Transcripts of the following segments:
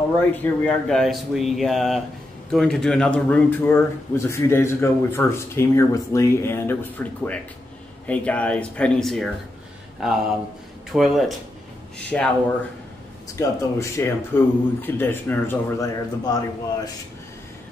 All right, here we are, guys. We uh, going to do another room tour. It was a few days ago. We first came here with Lee, and it was pretty quick. Hey guys, Penny's here. Um, toilet, shower. It's got those shampoo and conditioners over there. The body wash.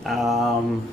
Um,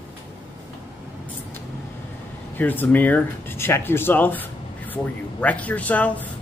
here's the mirror to check yourself before you wreck yourself.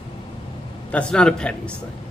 That's not a Penny's thing.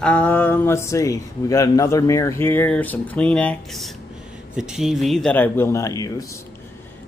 Um, let's see. We got another mirror here, some Kleenex, the TV that I will not use.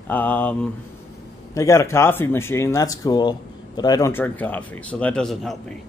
Um, they got a coffee machine. That's cool, but I don't drink coffee, so that doesn't help me.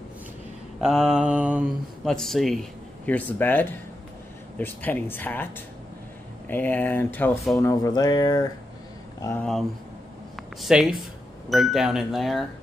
Um, let's see. Here's the bed. There's Penny's hat and telephone over there. Um, safe right down in there.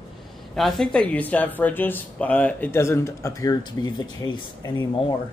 Now, I think they used to have fridges, but it doesn't appear to be the case anymore.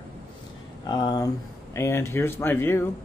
Um, and here's my view.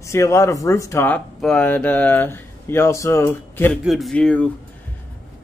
See a lot of rooftop, but uh, you also get a good view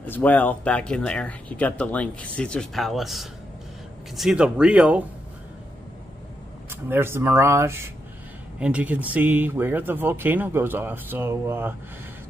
as well back in there. You got the LINQ, Caesars Palace. You can see the Rio. And there's the Mirage. And you can see where the volcano goes off. So, uh,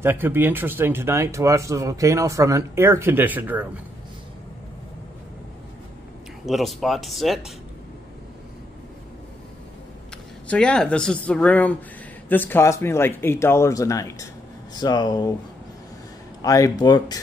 that could be interesting tonight to watch the volcano from an air-conditioned room. Little spot to sit. So yeah, this is the room. This cost me like $8 a night. So I booked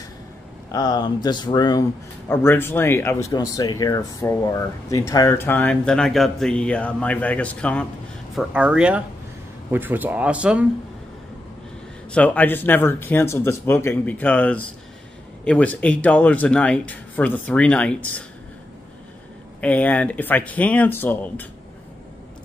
um, this room. Originally, I was going to stay here for the entire time. Then I got the uh, My Vegas comp for Aria, which was awesome. So I just never canceled this booking because it was $8 a night for the three nights. And if I canceled,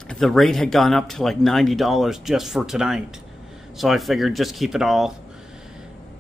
the rate had gone up to like $90 just for tonight. So I figured just keep it all,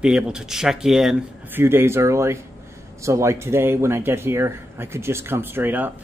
be able to check in a few days early. So like today when I get here, I could just come straight up.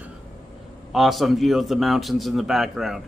Awesome view of the mountains in the background.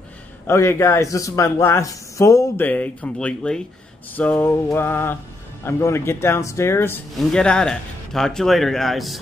Okay guys, this is my last full day completely. So uh, I'm going to get downstairs and get at it. Talk to you later, guys.